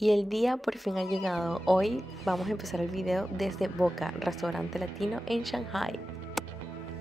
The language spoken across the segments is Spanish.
Y el día por fin ha llegado. Hoy vamos a empezar el video desde Boca, restaurante latino en Shanghai.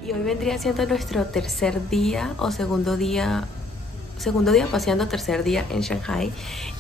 Y hoy vendría siendo nuestro tercer día o segundo día, segundo día paseando, tercer día en Shanghai.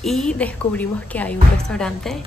Y descubrimos que hay un restaurante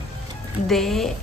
de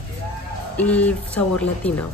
sabor latino.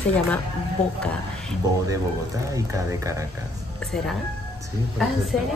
Se llama Boca. Bo de Bogotá y K de Caracas. ¿Será? Sí, por ¿Ah, ¿En serio?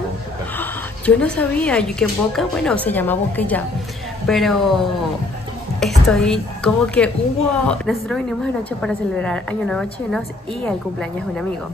Yo no sabía, yo que Boca, bueno, se llama Boca ya, pero estoy como que wow. Nosotros vinimos anoche para celebrar Año Nuevo Chinos y el cumpleaños de un amigo.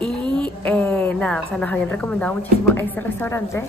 Y eh, nada, o sea, nos habían recomendado muchísimo este restaurante.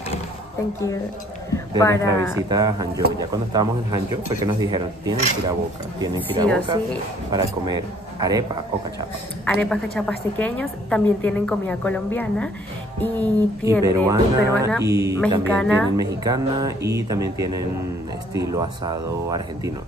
Thank you. De nuestra visita a Hangzhou. Ya cuando estábamos en Hangzhou fue que nos dijeron, tienen que ir a Boca, tienen que ir Sí a Boca sí. para comer arepa o cachapa. arepas cachapas pequeños, también tienen comida colombiana y Y tienen peruana, y peruana, y también mexicana. tienen mexicana y también tienen estilo asado argentino.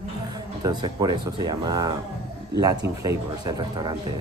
Entonces por eso se llama Latin Flavors el restaurante.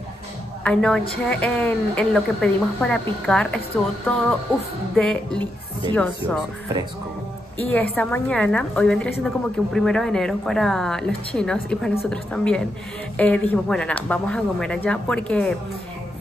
Anoche en, en lo que pedimos para picar estuvo todo uf, delicioso. Delicioso, fresco. Y esta mañana, hoy vendría siendo como que un primero de enero para los chinos y para nosotros también, eh, dijimos, bueno, nada, vamos a comer allá porque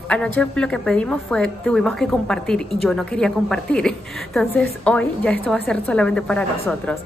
anoche lo que pedimos fue, tuvimos que compartir y yo no quería compartir. Entonces hoy ya esto va a ser solamente para nosotros.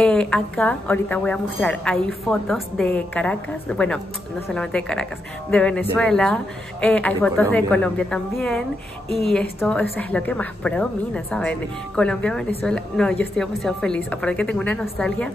Eh, acá, ahorita voy a mostrar, hay fotos de Caracas, bueno, no solamente de Caracas, de Venezuela, eh, hay De fotos de Colombia. También y esto o sea, es lo que más predomina, ¿saben? Colombia, Venezuela, no, yo estoy demasiado feliz, aparte que tengo una nostalgia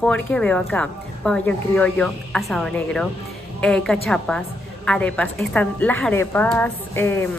porque veo acá pabellón criollo, asado negro, eh, cachapas, arepas, están las arepas... em,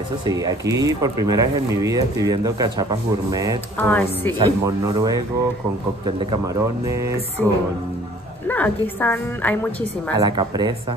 Eso sí, aquí por primera vez en mi vida estoy viendo cachapas gourmet con Ay, sí. salmón noruego, con cóctel de camarones, Sí. con no, aquí están, hay muchísimas. a la capresa,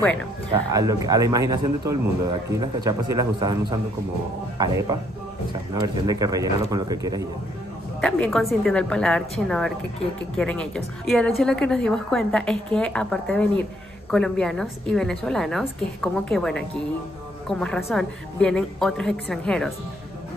Bueno, a, a lo que- a la imaginación de todo el mundo. Aquí las cachapas sí las usaban usando como arepa, o sea, una versión de que rellénalo con lo que quieras y ya. también consintiendo el paladar chino a ver qué, qué- qué quieren ellos. Y anoche lo que nos dimos cuenta es que aparte de venir colombianos y venezolanos, que es como que, bueno, aquí con más razón, vienen otros extranjeros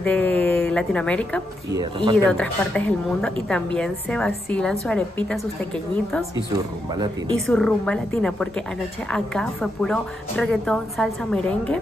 de Latinoamérica Y de otras y partes de del otras partes del mundo y también se vacilan su arepita, sus pequeñitos Y su rumba latina. y su rumba latina, porque anoche acá fue puro reggaetón, salsa, merengue,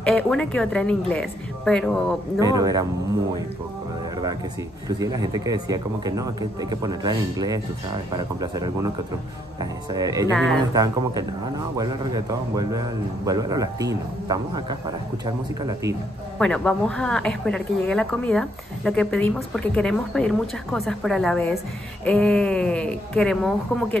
eh, una que otra en inglés, pero no... Pero era muy poco, verdad que sí. Inclusive la gente que decía como que no, es que hay que ponerla en inglés, tú sabes, para complacer a alguno que otro. La- ese- Ellos Nada. mismos estaban como que no, no, vuelve al reggaetón, vuelve, al, vuelve a lo latino. Estamos acá para escuchar música latina. Bueno, vamos a esperar que llegue la comida, lo que pedimos, porque queremos pedir muchas cosas, pero a la vez eh, queremos como que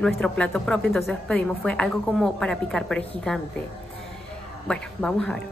nuestro plato propio, entonces pedimos fue algo como para picar, pero es gigante. Bueno, vamos a ver.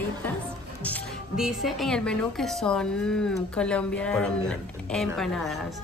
Empanaditas. Dice en el menú que son colombian Colombian empanadas.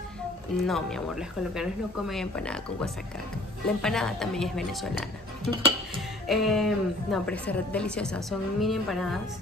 No, mi amor, los colombianos no comen empanada con guasacaca. La empanada también es venezolana. Em, no, pero está deliciosa. Son mini empanadas.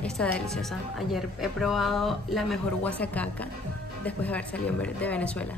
Está deliciosa. Ayer he probado la mejor guasacaca después de haber salido de Venezuela.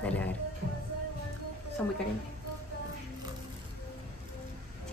Dale a ver. Son muy calientes.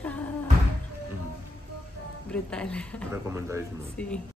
Chao. Brutal. Recomendadísimo. Sí.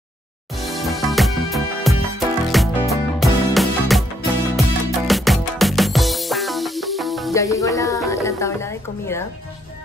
Ya llegó la, la tabla de comida,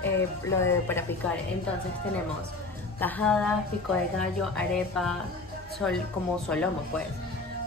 eh, lo de para picar. Entonces tenemos tajadas, pico de gallo, arepa, sol, como solomo pues,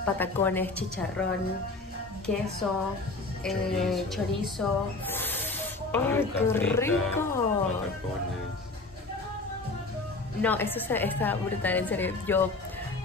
patacones, chicharrón, queso, eh, chorizo. ¡Ay, qué rico! No, eso está brutal, en serio. Yo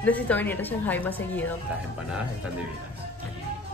Necesito venir a Shanghai más seguido. Las empanadas están divinas.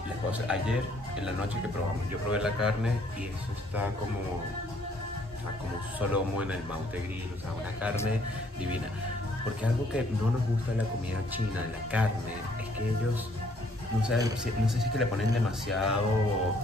Les puedo ayer en la noche que probamos, yo probé la carne y eso está como, o como solomo en el Monte Grill, o sea, una carne divina. Porque algo que no nos gusta de la comida china, de la carne, es que ellos, no sé, no sé si es que le ponen demasiado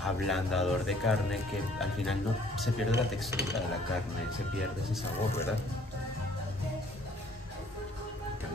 ablandador de carne que al final no se pierde la textura de la carne, se pierde ese sabor, ¿verdad?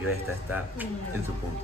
En cambio esta está en su punto.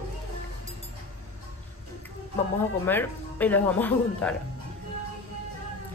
Vamos a comer y les vamos a contar.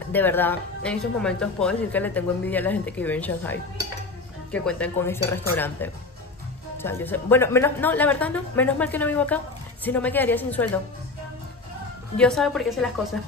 De verdad, en estos momentos puedo decir que le tengo envidia a la gente que vive en Shanghai. Que cuentan con ese restaurante. O sea, yo sé. Bueno, menos, no, la verdad no. Menos mal que no vivo acá. Si no me quedaría sin sueldo. Yo sabe por qué hace las cosas.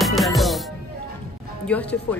Ya, final todo. Yo estoy full.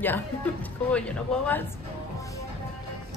Ya. Como yo no puedo más.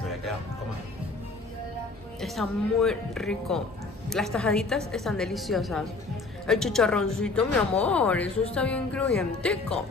Me voy a quedar, coma. Está muy rico. Las tajaditas están deliciosas. El chicharroncito, mi amor, eso está bien crujientico.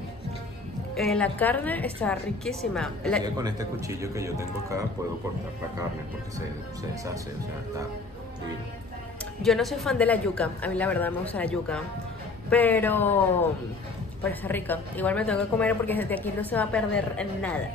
Eh, la carne está riquísima. La- con este cuchillo que yo tengo acá puedo cortar la carne porque se, se deshace, o sea, está divino. yo no soy fan de la yuca. A mí la verdad me gusta la yuca. Pero... Pero está rica. Igual me tengo que comer porque desde aquí no se va a perder nada.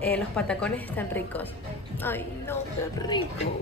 Eh, los patacones están ricos. Ay, no, qué rico.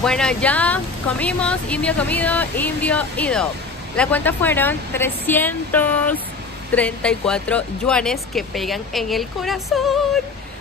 Bueno, ya comimos, indio comido, indio ido. La cuenta fueron 334 yuanes que pegan en el corazón.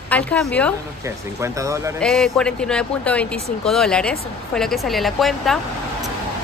Al cambio, ¿Qué? ¿50 dólares? eh, 49.25 dólares fue lo que salió la cuenta.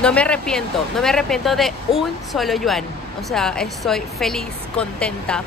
No me arrepiento, no me arrepiento de un solo yuan. O sea, estoy feliz, contenta.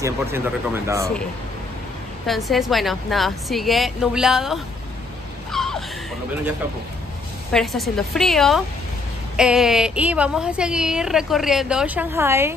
100% recomendado. Sí. Entonces, bueno, nada, sigue nublado, Por lo menos ya escapó. pero está haciendo frío. Eh, y vamos a seguir recorriendo Shanghai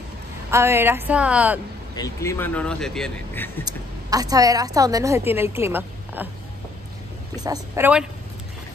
a ver hasta El clima no nos detiene. hasta ver hasta dónde nos detiene el clima. Ah, quizás, pero bueno,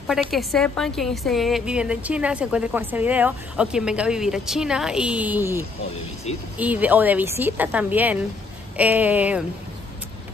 para que sepan quien esté viviendo en China se encuentre con este video o quien venga a vivir a China y, o de visita. y de- o de visita también, eh,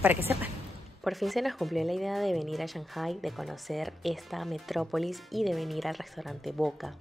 para que sepan. Por fin se nos cumplió la idea de venir a Shanghai, de conocer esta metrópolis y de venir al restaurante Boca,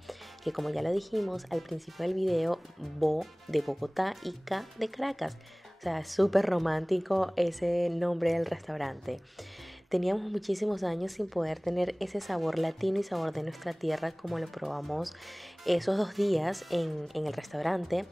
que como ya lo dijimos al principio del video, Bo de Bogotá y K de Caracas. O sea, súper romántico ese nombre del restaurante. Teníamos muchísimos años sin poder tener ese sabor latino y sabor de nuestra tierra como lo probamos esos dos días en, en el restaurante.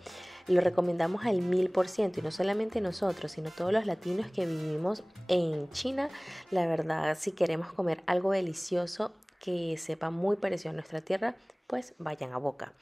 Lo recomendamos al mil por ciento y no solamente nosotros, sino todos los latinos que vivimos en China. La verdad, si queremos comer algo delicioso que sepa muy parecido a nuestra tierra, pues vayan a Boca.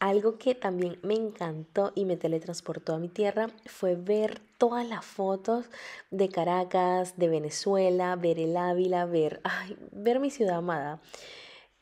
Algo que también me encantó y me teletransportó a mi tierra fue ver todas las fotos de Caracas, de Venezuela, ver el Ávila, ver, ay, ver mi ciudad amada.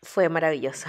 Fue maravilloso.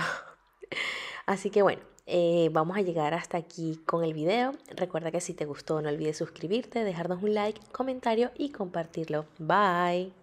Así que bueno, eh, vamos a llegar hasta aquí con el video. Recuerda que si te gustó no olvides suscribirte, dejarnos un like, comentario y compartirlo. Bye.